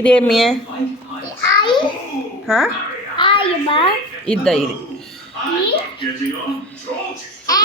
ఇదేమి? ఇద్దా ఇది.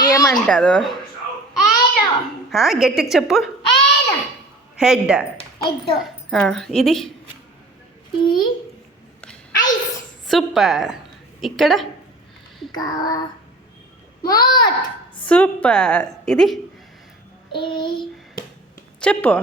ఏమంటారు? గట్టిగా చెప్పు. హెడ్. ఇది? సూపర్. ఇక్కడ? సూపర్. ఇది? చెప్పు.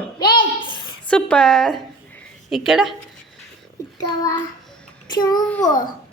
సూపర్. ఇక్కడ?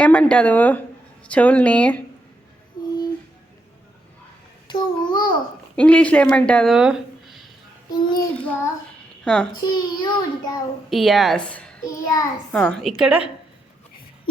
ఏమంటారు చెవుల్ని? ఇంగ్లీష్లో ఏమంటారు ఇయాస్ ఇక్కడ?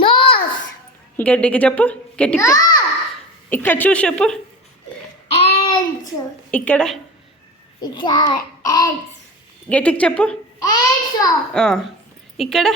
నోస్ గట్టిగా చెప్పు. గట్టిగా చెప్పు ఇక్కడ చూసి చెప్పు. ఇక్కడ? గట్టిగా చెప్పు. ఇక్కడ?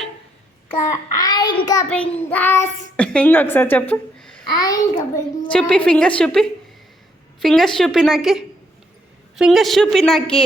ఇంకొకసారి చెప్పు. చూపి ఫింగర్స్ చూపి. ఫింగర్స్ చూపి నాకి. ఫింగర్స్ చూపి నాకి.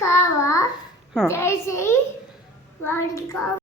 కావా